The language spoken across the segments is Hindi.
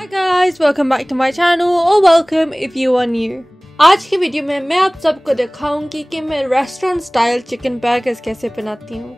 Hi guys, welcome back to my channel or welcome if you are new. आज की वीडियो में मैं आप सबको दिखाऊँगी कि मैं रेस्टोरेंट स्टाइल चिकन बर्गर्स कैसे बनाती हूँ।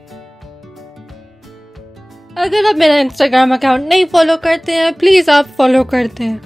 अगर आप मेरा इंस्टाग्राम अकाउंट नहीं फॉलो करते हैं प्लीज़ आप फॉलो करते हैं।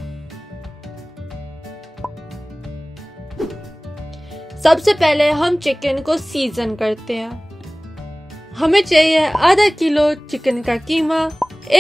सबसे पहले हम चिकन को सीज़न करते हैं। हमें चाहिए आधा किलो चिकन का कीमा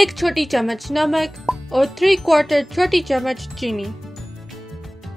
एक छोटी चम्मच नमक और थ्री क्वार्टर छोटी चम्मच चीनी।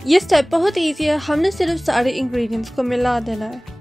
ये स्टेप बहुत इजी है, हमने सिर्फ़ सारे इंग्रेडिएंट्स को मिला देना है।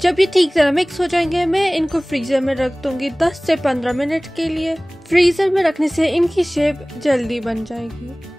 जब ये ठीक तरह मिक्स हो जाएँगे, मैं इनको फ्रीजर में रख दूँगी 10 से 15 मिनट के लिए। फ्रीजर में रखने से इनकी शेप जल्दी बन जाएगी।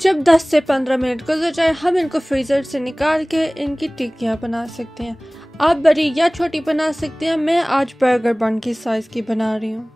जब 10 से 15 मिनट गुजर जाए, हम इनको फ्रीजर से निकाल के इनकी टिक्कियाँ बना सकते हैं। आप बड़ी या छोटी बना सकते हैं। मैं आज बर्गर बन की साइज़ की बना रही हूँ।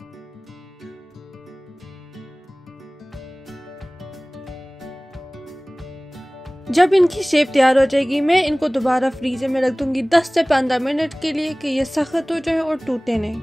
जब इनकी शेप तैयार हो जाएगी, मैं इनको दोबारा फ्रीजर में रख दूँगी 10 से 15 मिनट के लिए कि ये सख्त हो जाए और टूटे नहीं।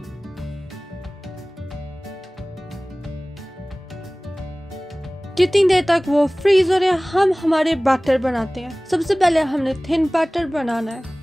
कितनी देर तक वो फ्रीज हो रहे हम हमारे बैटर बनाते हैं। सबसे पहले हमने थिन बैटर बनाना है।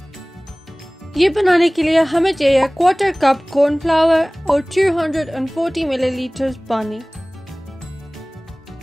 ये बनाने के लिए हमें चाहिए क्वार्टर कप कॉर्नफ्लावर और 240 मिलीलीटर पानी।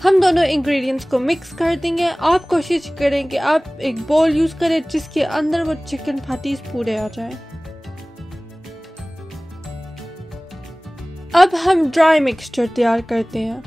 हम दोनों इंग्रेडिएंट्स को मिक्स कर देंगे। आप कोशिश करें कि आप एक बोल यूज़ करें जिसके अंदर वो चिकन पैटीज पूरे आ जाए। अब हम ड्राई मिक्सचर तैयार करते हैं।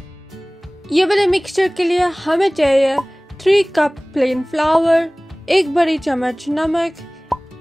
ये वाले मिक्सचर के लिए हमें चाहिए थ्री कप प्लेन फ्लावर एक बड़ी चम्मच नमक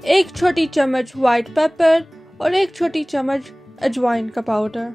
एक छोटी चम्मच व्हाइट पेपर और एक छोटी चम्मच अजवाइन का पाउडर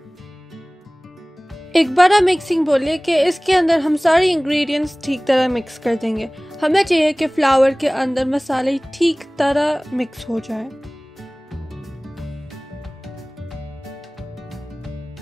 एक बड़ा मिक्सिंग बोल लेके इसके अंदर हम सारे इंग्रेडिएंट्स ठीक तरह मिक्स कर देंगे। हमें चाहिए कि फ्लावर के अंदर मसाले ठीक तरह मिक्स हो जाए।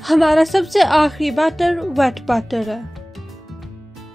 हमारा सबसे आखिरी बैटर वेट बैटर है।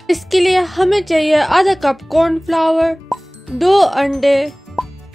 इसके लिए हमें चाहिए आधा कप कॉर्नफ्लावर दो अंडे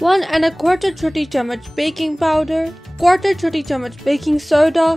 वन एंड अ क्वार्टर छोटी चम्मच बेकिंग पाउडर क्वार्टर छोटी चम्मच baking soda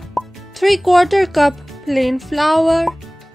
three quarter cup plain flour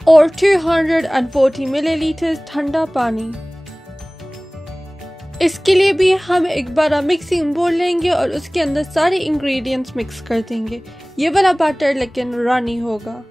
और 240 मिलीलीटर ठंडा पानी इसके लिए भी हम एक बार मिक्सिंग बोल लेंगे और उसके अंदर सारे इंग्रेडिएंट्स मिक्स कर देंगे। ये वाला बैटर लेकिन रानी होगा।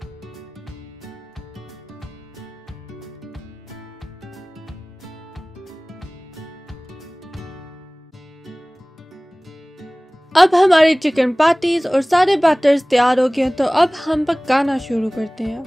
अब हमारे चिकन पैटीज और सारे बैटर्स तैयार हो गए तो अब हम पकाना शुरू करते हैं।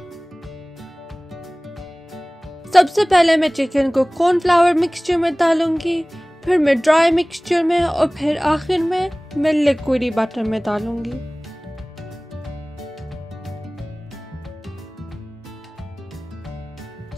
सबसे पहले मैं चिकन को कॉर्नफ्लावर मिक्सचर में डालूँगी, फिर मैं ड्राई मिक्सचर में और फिर आखिर में मैं लिक्विडी बैटर में डालूँगी।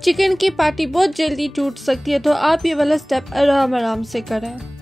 चिकन की पार्टी बहुत जल्दी टूट सकती है तो आप ये वाला स्टेप आराम आराम से करें।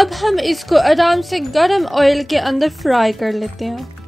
अब हम इसको आराम से गर्म ऑयल के अंदर फ्राई कर लेते हैं।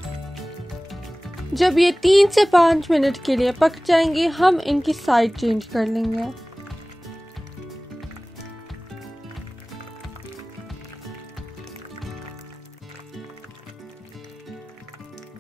जब ये तीन से पाँच मिनट के लिए पक जाएँगे, हम इनकी साइड चेंज कर लेंगे।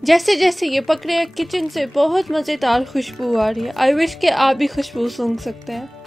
जैसे जैसे ये पक रहे हैं किचन से बहुत मज़ेदार खुशबू आ रही है। आई विश के आप भी खुशबू सूंघ सकते हैं।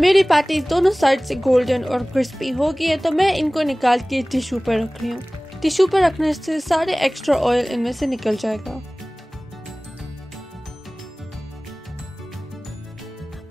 मेरी पैटी दोनों साइड से गोल्डन और क्रिस्पी हो गई है तो मैं इनको निकाल के टिश्यू पर रख रही हूँ। टिश्यू पर रखने से सारे एक्स्ट्रा ऑयल इनमें से निकल जाएगा।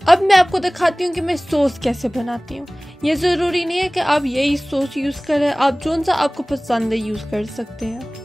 अब मैं आपको दिखाती हूँ कि मैं सॉस कैसे बनाती हूँ। ये ज़रूरी नहीं है कि आप यही सॉस यूज़ करें, आप जो सा आपको पसंद है यूज़ कर सकते हैं।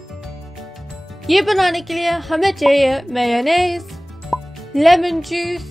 ये बनाने के लिए हमें चाहिए मेयोनेज लेमन जूस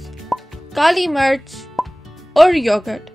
काली मिर्च और योगर्ट।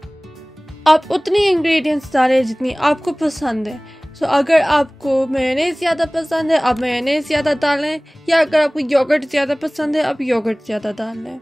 आप उतनी इंग्रेडिएंट्स डालें जितनी आपको पसंद है। सो so, अगर आपको मेयोनेज ज़्यादा पसंद है आप मेयोनेज ज़्यादा डालें। या अगर आपको योगर्ट ज़्यादा पसंद है आप योगर्ट ज़्यादा डाल लें।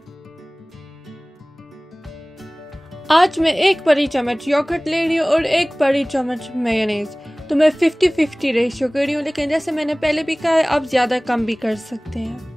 आज मैं एक बड़ी चम्मच योगर्ट ले रही हूँ और एक बड़ी चम्मच मेयोनीज तो मैं 50-50 रेशियो कर रही हूँ लेकिन जैसे मैंने पहले भी कहा है आप ज़्यादा कम भी कर सकते हैं।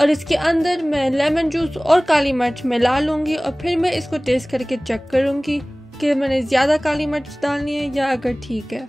और इसके अंदर मैं लेमन जूस और काली मिर्च मिला लूँगी और फिर मैं इसको टेस्ट करके चेक करूँगी कि मैंने ज़्यादा काली मिर्च डालनी है या अगर ठीक है।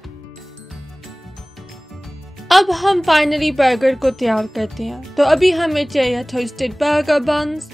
अब हम फाइनली बर्गर को तैयार करते हैं। तो अभी हमें चाहिए toasted burger buns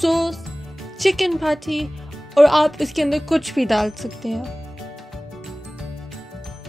sauce chicken patty और आप इसके अंदर कुछ भी डाल सकते हैं।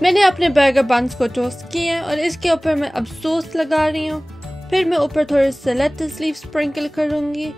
मैंने अपने बर्गर बंस को टोस्ट किए हैं और इसके ऊपर मैं अब सॉस लगा रही हूँ। फिर मैं ऊपर थोड़े से लेटस लीव स्प्रिंकल करूँगी।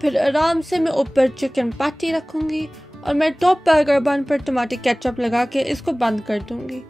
फिर आराम से मैं ऊपर चिकन पैटी रखूँगी और मैं टॉप बर्गर बन पर टमाटर केचप लगा के इसको बंद कर दूँगी।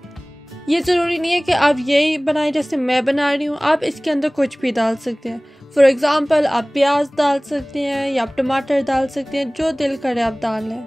ये ज़रूरी नहीं है कि आप यही बनाएँ जैसे मैं बना रही हूँ। आप इसके अंदर कुछ भी डाल सकते हैं। फॉर एग्ज़ाम्पल आप प्याज डाल सकते हैं या आप टमाटर डाल सकते हैं, जो दिल करे आप डाल। लें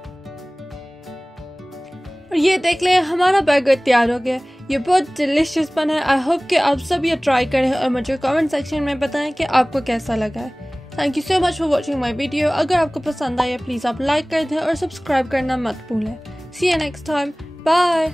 और ये देख लें, हमारा बर्गर तैयार हो गया। ये बहुत डिलिशियस बना है आई होप कि आप सब ये ट्राई करें और मुझे कमेंट सेक्शन में बताएँ कि आपको कैसा लगा है। Thank you so much for watching my video अगर आपको पसंद आया प्लीज़ आप लाइक कर दें और सब्सक्राइब करना मत भूलें। See ya next time bye